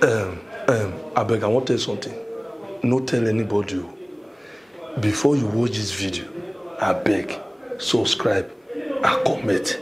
Um, um, abeg i wan tell you something. No tell anybody o before you watch this video abeg subscribe and comment.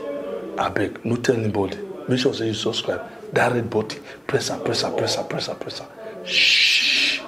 Abeg no tell anybody. Make sure you subscribe. That red button press am press am press am press am press am shh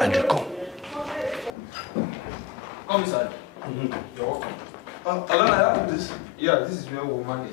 and dey come. Come inside. You're welcome. Uh, Alana, I have this. Yeah, this is where we'll manage.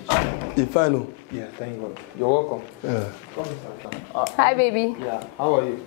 e fine o. Yeah, thank God. You're welcome. Yeah. Come inside. Uh, Hi, baby. yeah, how are you?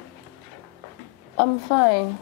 I'm fine.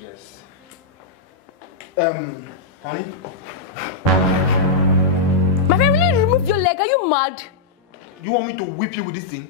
Yes. Um, honey? My you remove your leg? Are you mad? You want me to whip you with this thing?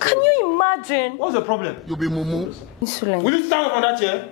Can you imagine? What's the problem? You be mumu. Insulin. Will you stand on that chair?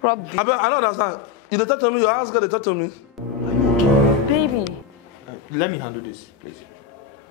Rubbish. abeg i no understand you dey talk to me your house girl dey talk to me. Baby. Let me handle this, please.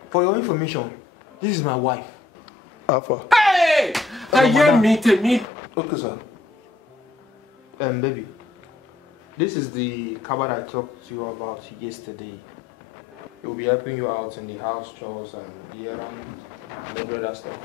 For your information, this is my wife. how far. Hey! Ayé mi tèmi. okay sir. Um, baby, this is the Kabad I talked to you about yesterday. It will be helping you out in the house chores and the errand and every other stuff.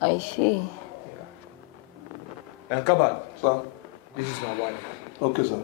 I see. Yeah. And Kabad, sir. this is my wife. okay sir.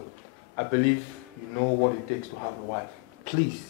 I believe you know what it takes to have a wife. Please,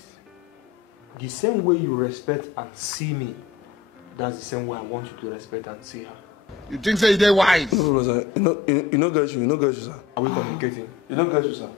the same way you respect and see me, that's the same way I want you to respect and see her. You think say you dey wise? no problem sir you no you, you no get you you no get you sir. Are we communicating? you no get you sir.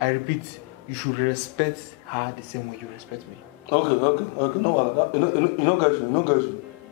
I repeat, you should respect her the same way you respect me. okay okay okay no wahala you no you no you no get you you no get.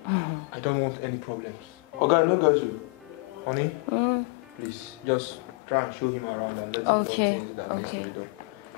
I don't want any problems. oga you no get you. Honey, mm. please just try and show him around and let him Okay, do things that needs to be done.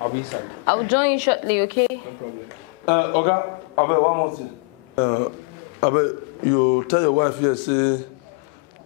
I'll be inside. I'll join you shortly, okay? No problem. Oga abeg one more thing. Uh, abeg you tell your wife here say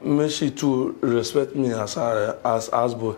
make she too respect me as her as boy.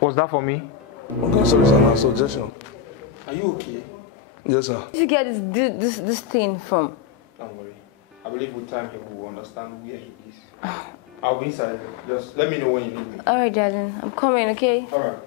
Was that for me? oga sorry sir na suggestion. Are you okay? yes sir. Where did you get this, this, this thing from? Don't worry. I believe with time he will understand where he is. I'll be inside. Just let me know when you need me. Alright, darling. I'm coming, okay? Alright. Come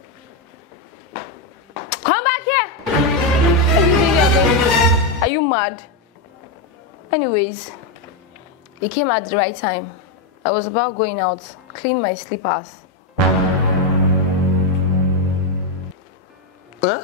mad? Anyways, you came at the right time. I was about going out, clean my slippers. Eh?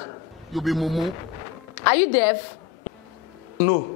You be mumu. Are you deaf? no.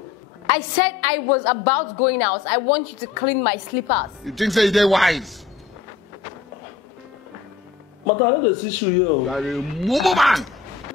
I said I was about going out. I want you to clean my slippers. You think say you dey wise? but i no dey see shoe here You are a mumu man.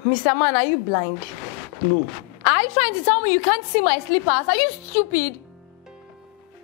Mr. Man, are you blind? no. Are you trying to tell me you can't see my slippers? Are you stupid?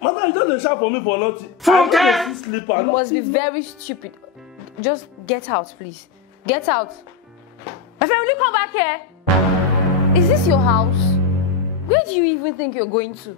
mata you dey shout for me for nothing. Funke! slipper. You must be very stupid. Just get out, please. Get out. My friend, will you come back here? Is this your house? Where do you even think you're going to?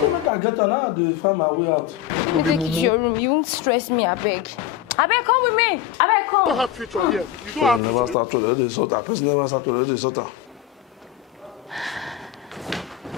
so make i get am now i dey find my way out. Let me take you to your room. You won't stress me, I beg. I beg, come with me. I beg, come. have future here. You don't person never start to dey sort am person never start to dey sort am.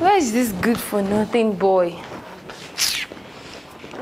Where is this good for nothing boy?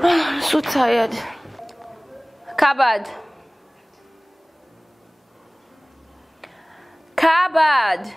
I'm so tired. Kabad. Kabad.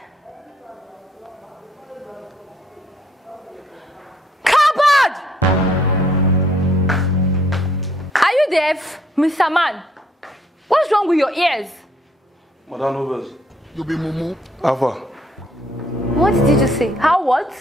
Kabad! Are you deaf, Mr. Man? What's wrong with your ears? madam no vex. You be mumu. how far. What did you say? How what?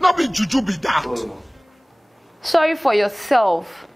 No be juju be that. sorry for yourself.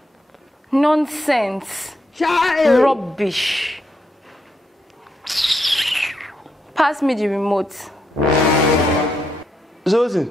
Nonsense. Child. Rubbish. Pass me the remote. you say.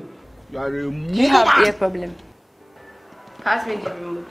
You are a Do you have ear problem? Pass me the remote.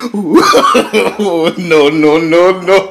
Oh no no no no.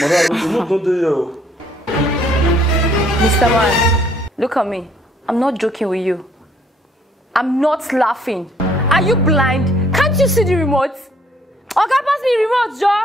madam you no don dey here o. Mr. Man, look at me. I'm not joking with you. I'm not laughing. Are you blind? Can't you see the remote? Okay, pass me the remote, Joe.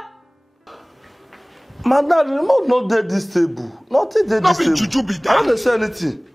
madam the remote no dey dis table nothing dey be table juju be i that. no dey say anything.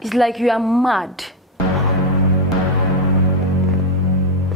It's like you are mad.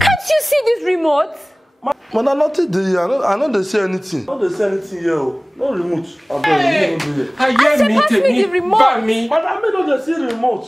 Can't you see this remote? Madam, nothing dey here. I no, I no dey see anything. No dey see anything here o. No remote. Abeg, Hey, no dey here. pass me the remote. bá mi. Madam, me no dey see remote.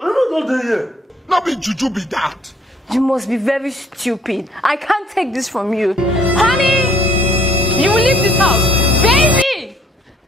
Remote no dey here. No be juju be that. You must be very stupid. I can't take this from you. Honey, you will leave this house. Baby!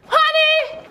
Honey!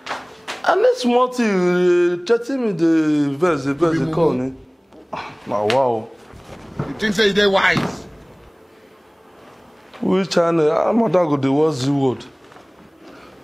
And this small thing, you dey threaten me the verse, the verse, dey call me. Na wow. You think say you dey wise? Which channel? How mother go dey watch the word?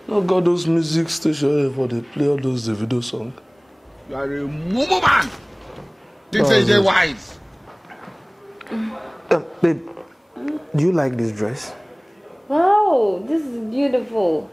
No got those music station for dey play all those the video song. You are a mumu man. Think say you dey wise? Um, babe, do you like this dress? Wow, this is beautiful.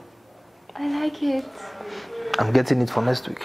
I like it. I'm getting it for next week.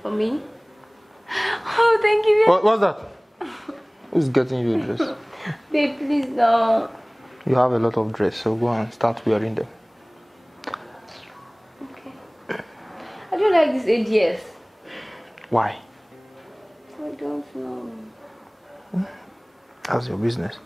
For me? Oh, thank you. What, what's that? Who's getting you a dress? Babe, please don't. You have a lot of dress, so go and start wearing them. Okay. I don't like this ADS. Why? I don't know. That's your business.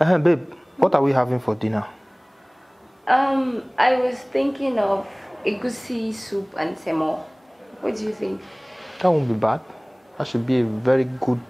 Uh, babe, what are we having for dinner? Um, I was thinking of egusi soup and semo. What do you think? That won't be bad. That should be a very good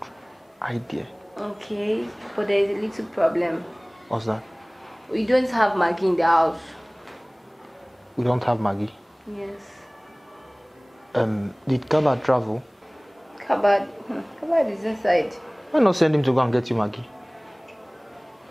idea. Okay, but there is a little problem. What's that? We don't have Maggi in the house. We don't have Maggi. Yes. Um, did Kaba travel? Kabad. Hmm, Kabad is inside. Why not send him to go and get you Maggi?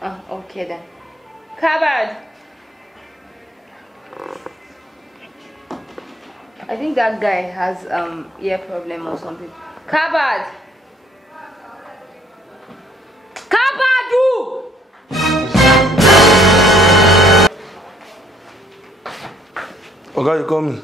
Ah, okay then. Kabad. I think that guy has um ear problem or something. Kabad. Oga, you call me?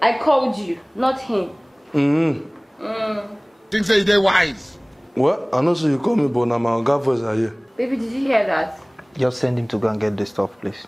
I called you, not him. Mm-hmm. Think say dey wise? Well, I know say you call me, but na my oga voice I hear. Baby, did you hear that? Just send him to go and get the stuff, please.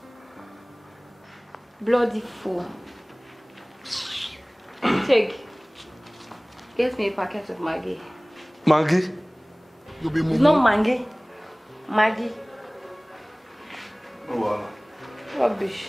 Bloody fool. Take. Get me a packet of Maggie. Maggie? You be It's not Maggie. Maggie. Oh, wow. Rubbish.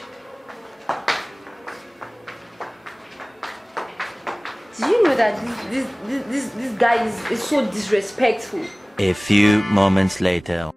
Do you know that this this this this, this guy is, is so disrespectful? A few moments later.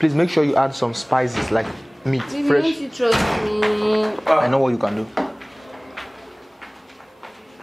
Please make sure you add some spices like meat, Baby, fresh. don't you trust me? I know what you can do.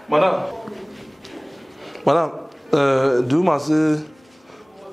Madam. Madam, uh, do you must say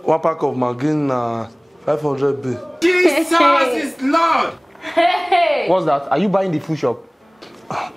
one pack of Maggi na 500 b. Jesus is Lord. Hey! What's that? Are you buying the food shop?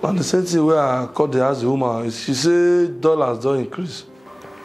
And the same thing where I call the house the woman, she say dollars don't increase.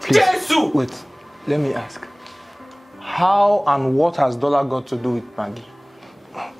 Jesus. Wait, let me ask. How and what has dollar got to do with Maggie?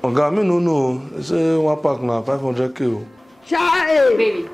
Oga, me no know. They say one pack na 500k. o. Baby.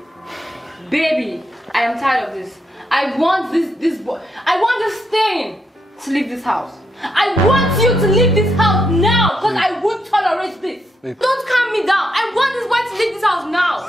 Baby, I am tired of this. I want this this boy. I want this thing to leave this house. I want you to leave this house now because I won't tolerate this. Babe. Don't calm me down. I want this boy to leave this house now.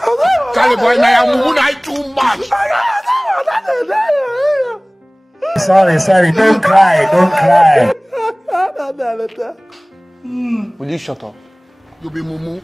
Carry boy na your mumu na too much. Sorry, sorry, don't cry, don't cry. Hmm. Will you shut up? You be mumu.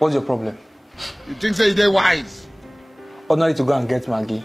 What's your problem? You think say you dey wise? Ordinary to go and get Maggi.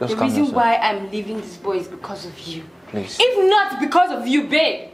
Just The reason yourself, why I'm leaving this boy is because of you. please. If not because of you, babe.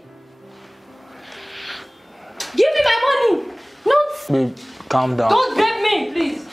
Give me my money. Not. Babe, calm down. Don't beg me, please.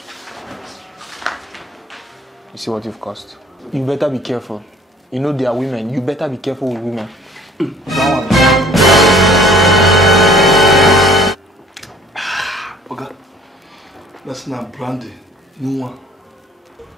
You see what you've caused. You better be careful. You know they are women. You better be careful with women. One. Oga, that's na brandy, new one.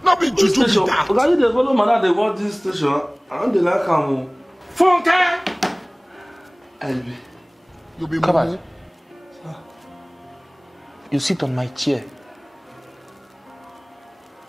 No be This juju be station, that. Oga, you dey follow madam dey watch this station. I don't dey like am o. Funke. Elbe. You be mumu. You sit on my chair.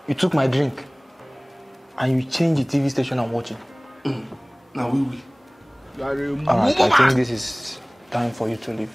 You took my drink. And you changed the TV station I'm watching. Mm. Na we we. You are a mumu Alright, I think this is time for you to leave.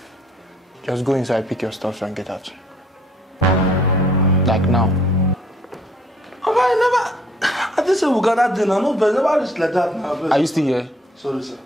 Just go inside, pick your stuff and get out. Like now. Oga, I never. I just said we gather dinner no but never reach like that na Are you still here? sorry sir.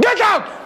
Get out!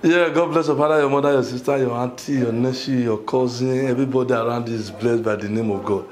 Yeah, God bless your father, your mother, your sister, your auntie, your nephew, your cousin, everybody around you is blessed by the name of God.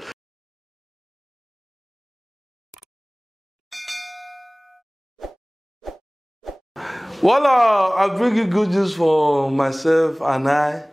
Voila, I bring you good news for myself and I.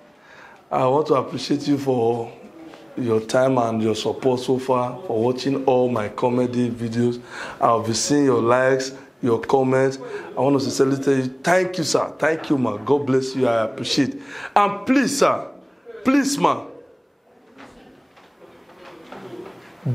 I want to appreciate you for your time and your support so far, for watching all my comedy videos. I'll be seeing your likes, your comments. I want to sincerely thank you, sir. Thank you, ma. God bless you. I appreciate. And please, sir, please, ma,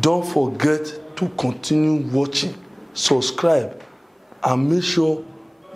don't forget to continue watching, subscribe, and make sure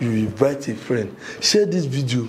you invite a friend. Share this video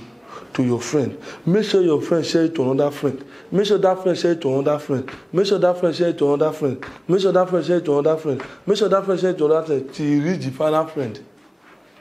to your friend. Make sure your friend share it to another friend. Make sure that friend share it to another friend. Make sure that friend share it to another friend. Make sure that friend share it to another friend. Make sure that friend share it to another friend till you reach the final friend.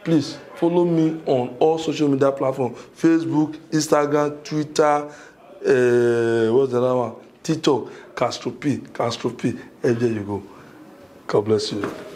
Please follow me on all social media platforms: Facebook, Instagram, Twitter, uh, what's the other one? TikTok, Castro P, Castro P. Everywhere you go. God bless you.